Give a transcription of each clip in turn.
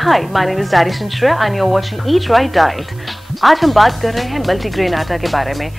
Hi my name is dietitian Shreya and you are watching eat right diet आज हम बात कर रहे हैं मल्टीग्रेन आटा के बारे में।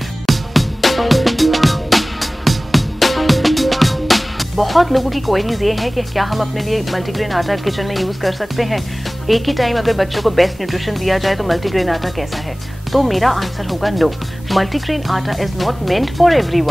बहुत लोगों की क्वेरीज ये है कि क्या हम अपने लिए मल्टीग्रेन आटा किचन में यूज़ कर सकते हैं। एक ही टाइम अगर बच्चों को बेस्ट न्यूट्रिशन दिया जाए तो मल्टीग्रेन आटा कैसा है? तो मेरा आंसर होगा no multigrain atta is not meant for every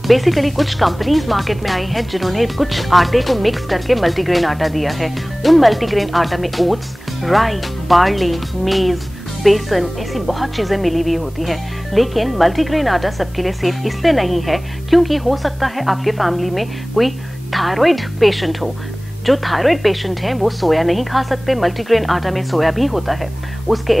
basically कुछ कंपनीज़ मार्केट में आई हैं जिन्होंने कुछ आटे को मिक्स करके मल्टीग्रेन आटा दिया है। उन मल्टीग्रेन आटा में ओट्स राई बार्ले मेज बेसन, ऐसी बहुत चीज़ें मिली हुई होती हैं। लेकिन मल्टीग्रेन आटा सबके लिए सेफ़ इसलिए नहीं है क्योंकि हो सकता है आपके फैमिली में कोई थायराइड पेशेंट हो। जो थायराइड पेशेंट हैं, वो सोया नहीं खा सकते। मल्टीग्रेन आटा में सोया भी होता है। उसके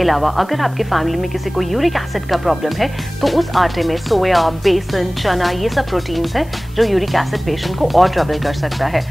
अलावा, अगर आपके फैमिली में किसी को यूरिक एसिड का प्रॉब्लम है तो उस आटे में सोया, बेसन, चना, ये सब प्रोटीन्स हैं, जो यूरिक एसिड पेशेंट को और ट्रबल कर सकता है।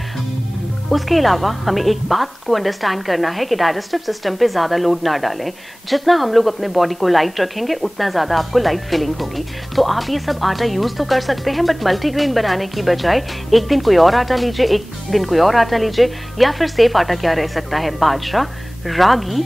उसके अलावा हमें एक बात को अंडरस्टैंड करना है कि डाइजेस्टिव सिस्टम पे ज़्यादा लोड ना डालें। जितना हम लोग अपने बॉडी को लाइट रखेंगे, उतना ज़्यादा आपको लाइट फीलिंग होगी। तो आप ये सब आटा यूज़ तो कर सकते हैं बट मल्टीग्रेन बनाने की बजाय एक दिन कोई और आटा लीजिए, एक दिन कोई और आटा लीजिए, या फिर सेफ़ आटा क्या रह सकता है? बाजरा, रागी,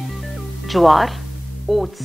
ज्वार, ओट्स,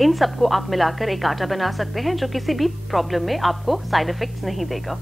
इन सबको आप मिलाकर एक आटा बना सकते हैं, जो किसी भी प्रॉब्लम में आपको साइड इफेक्ट्स नहीं देगा।